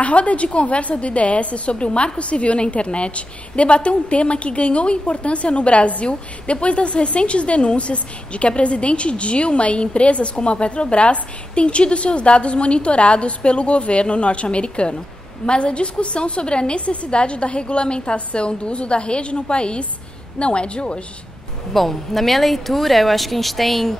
A roda de conversa do IDS sobre o marco civil na internet debateu um tema que ganhou importância no Brasil depois das recentes denúncias de que a presidente Dilma e empresas como a Petrobras têm tido seus dados monitorados pelo governo norte-americano. Mas a discussão sobre a necessidade da regulamentação do uso da rede no país não é de hoje. Bom, na minha leitura, eu acho que a gente tem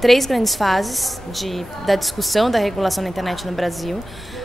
três grandes fases de, da discussão da regulação da internet no Brasil.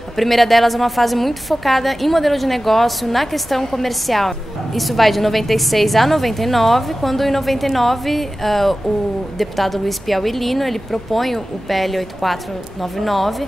A primeira delas é uma fase muito focada em modelo de negócio, na questão comercial. Isso vai de 96 a 99, quando em 99 uh, o deputado Luiz Piauilino ele propõe o PL 8499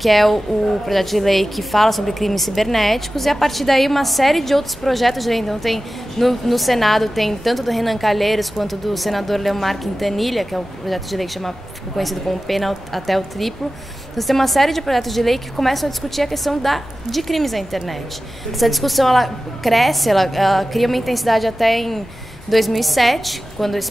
que é o, o, projeto de lei que fala sobre crimes cibernéticos, e a partir daí uma série de outros projetos de lei. Então tem no, no Senado tem tanto do Renan Calheiros quanto do senador Leomar Quintanilha, que é o projeto de lei que chama, ficou conhecido como pena até o triplo. Então tem uma série de projetos de lei que começam a discutir a questão da, de crimes na internet. Essa discussão ela cresce, ela, ela cria uma intensidade até em 2007, quando esse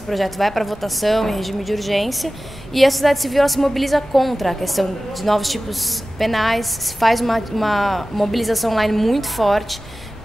projeto vai para votação em regime de urgência, e a sociedade civil se mobiliza contra a questão de novos tipos penais, se faz uma, uma mobilização online muito forte,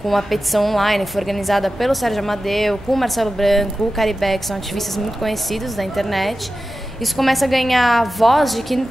com uma petição online foi organizada pelo Sérgio Amadeu, com o Marcelo Branco, o Caribe, que são ativistas muito conhecidos da internet. Isso começa a ganhar voz de que,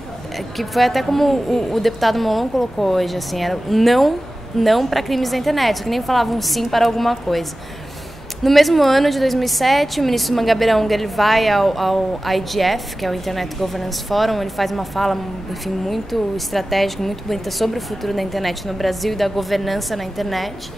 que foi até como o, o deputado Molon colocou hoje, assim, era não, não para crimes da internet, que nem falavam sim para alguma coisa. No mesmo ano de 2007, o ministro Mangabeira Unger ele vai ao, ao IGF, que é o Internet Governance Forum, ele faz uma fala, enfim, muito estratégica, muito bonita sobre o futuro da internet no Brasil e da governança na internet.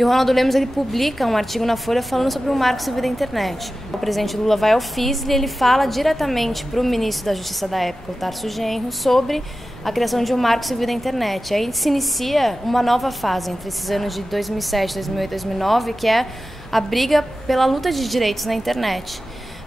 E o Ronaldo Lemos ele publica um artigo na Folha falando sobre o marco civil da internet. O presidente Lula vai ao FIS e ele fala diretamente para o ministro da Justiça da época, o Tarso Genro, sobre a criação de um marco civil da internet. Aí se inicia uma nova fase entre esses anos de 2007, 2008 e 2009, que é a briga pela luta de direitos na internet.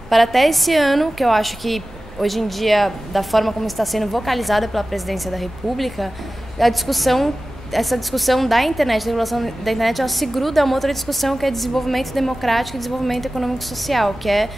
Para até esse ano, que eu acho que hoje em dia, da forma como está sendo vocalizada pela presidência da República, a discussão essa discussão da internet, da regulação da internet, ela se gruda a uma outra discussão que é desenvolvimento democrático e desenvolvimento econômico social, que é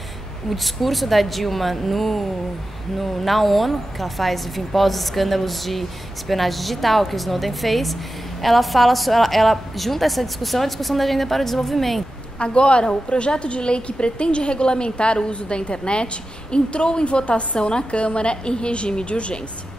o discurso da Dilma no, no, na ONU, que ela faz, enfim, pós escândalos de espionagem digital que o Snowden fez, ela fala, ela, ela junta essa discussão à discussão da agenda para o desenvolvimento. Agora, o projeto de lei que pretende regulamentar o uso da internet entrou em votação na Câmara em regime de urgência.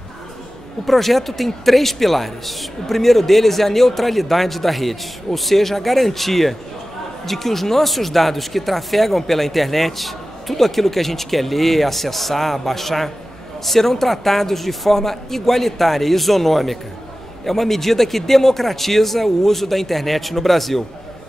O projeto tem três pilares. O primeiro deles é a neutralidade da rede, ou seja, a garantia de que os nossos dados que trafegam pela internet, tudo aquilo que a gente quer ler, acessar, baixar, serão tratados de forma igualitária, isonômica. É uma medida que democratiza o uso da internet no Brasil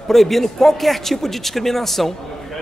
proibindo qualquer tipo de discriminação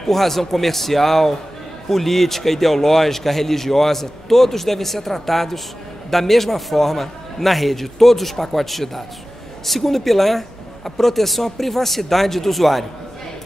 por razão comercial, política, ideológica, religiosa. Todos devem ser tratados da mesma forma na rede, todos os pacotes de dados. Segundo pilar, a proteção à privacidade do usuário,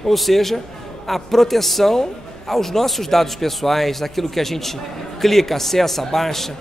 ou seja, a proteção aos nossos dados pessoais, aquilo que a gente clica, acessa, baixa.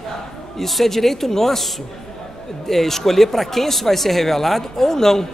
Isso é direito nosso é, escolher para quem isso vai ser revelado ou não.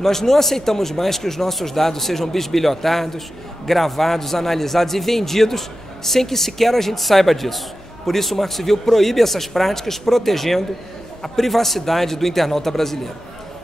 Nós não aceitamos mais que os nossos dados sejam bisbilhotados, gravados, analisados e vendidos sem que sequer a gente saiba disso. Por isso, o Marco Civil proíbe essas práticas, protegendo a privacidade do internauta brasileiro.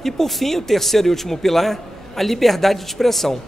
E, por fim, o terceiro e último pilar, a liberdade de expressão,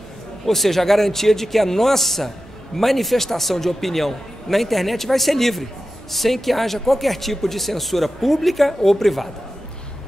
ou seja, a garantia de que a nossa manifestação de opinião na internet vai ser livre, sem que haja qualquer tipo de censura pública ou privada.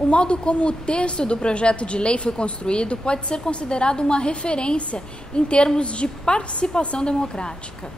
O modo como o texto do projeto de lei foi construído pode ser considerado uma referência em termos de participação democrática.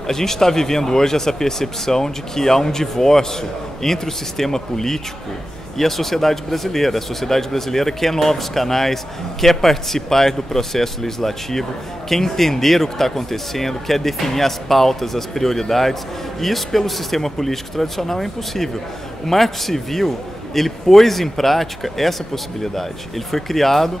A gente está vivendo hoje essa percepção de que há um divórcio entre o sistema político e a sociedade brasileira. A sociedade brasileira quer novos canais, quer participar do processo legislativo, quer entender o que está acontecendo, quer definir as pautas, as prioridades. E isso, pelo sistema político tradicional, é impossível. O Marco Civil ele pôs em prática essa possibilidade. Ele foi criado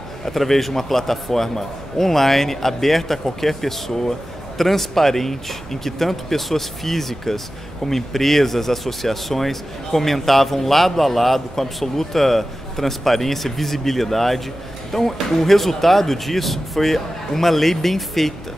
através de uma plataforma online, aberta a qualquer pessoa, transparente, em que tanto pessoas físicas como empresas, associações comentavam lado a lado com absoluta transparência, visibilidade. Então, o resultado disso foi uma lei bem feita.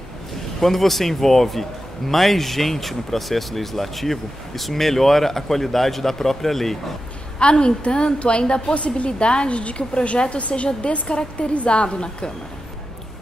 Quando você envolve mais gente no processo legislativo, isso melhora a qualidade da própria lei. Há, no entanto, ainda a possibilidade de que o projeto seja descaracterizado na Câmara.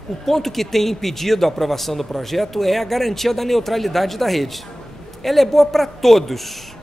O ponto que tem impedido a aprovação do projeto é a garantia da neutralidade da rede. Ela é boa para todos,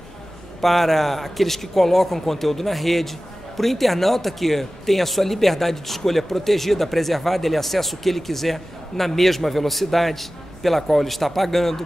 para aqueles que colocam conteúdo na rede, para o internauta que tem a sua liberdade de escolha protegida, preservada, ele acessa o que ele quiser na mesma velocidade pela qual ele está pagando.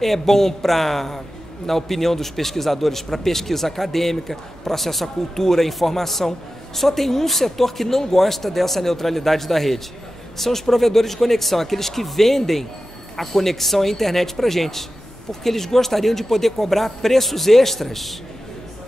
É bom para, na opinião dos pesquisadores, para pesquisa acadêmica, para acesso à cultura, à informação. Só tem um setor que não gosta dessa neutralidade da rede. São os provedores de conexão, aqueles que vendem a conexão à internet para a gente. Porque eles gostariam de poder cobrar preços extras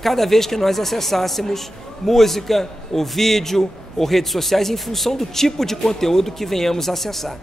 cada vez que nós acessássemos música, ou vídeo, ou redes sociais, em função do tipo de conteúdo que venhamos acessar.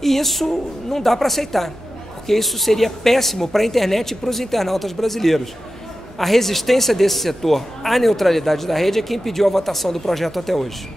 E isso não dá para aceitar, porque isso seria péssimo para a internet e para os internautas brasileiros. A resistência desse setor à neutralidade da rede é quem pediu a votação do projeto até hoje.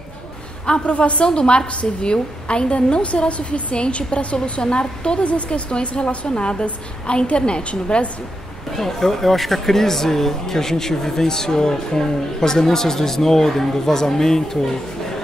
A aprovação do Marco Civil ainda não será suficiente para solucionar todas as questões relacionadas à internet no Brasil. Eu, eu, acho que a crise que a gente vivenciou com, com, as denúncias do Snowden, do vazamento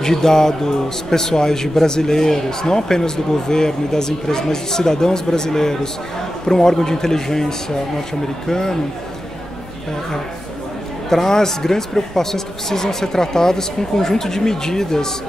de dados pessoais de brasileiros, não apenas do governo e das empresas, mas de cidadãos brasileiros, para um órgão de inteligência norte-americano, é, é, traz grandes preocupações que precisam ser tratadas com um conjunto de medidas,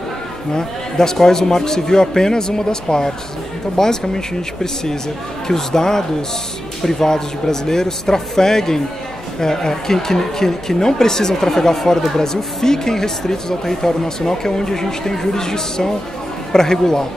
né, das quais o Marco Civil é apenas uma das partes. Então, basicamente, a gente precisa que os dados privados de brasileiros trafeguem, que, que, que não precisam trafegar fora do Brasil, fiquem restritos ao território nacional, que é onde a gente tem jurisdição para regular.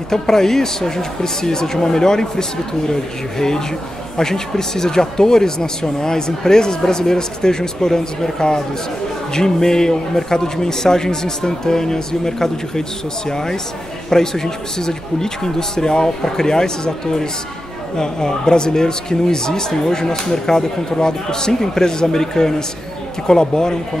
Então, para isso, a gente precisa de uma melhor infraestrutura de rede, a gente precisa de atores nacionais, empresas brasileiras que estejam explorando os mercados de e-mail, o mercado de mensagens instantâneas e o mercado de redes sociais. Para isso, a gente precisa de política industrial para criar esses atores uh, brasileiros que não existem. Hoje o nosso mercado é controlado por cinco empresas americanas que colaboram com a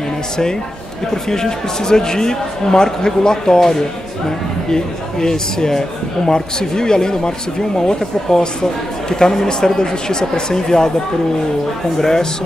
NSA. E por fim a gente precisa de um marco regulatório. Né? E esse é o marco civil e além do marco civil uma outra proposta que está no Ministério da Justiça para ser enviada para o Congresso,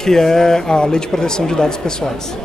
que é a Lei de Proteção de Dados Pessoais.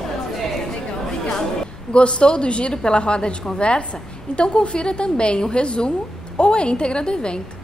Gostou do giro pela roda de conversa? Então confira também o resumo ou a íntegra do evento.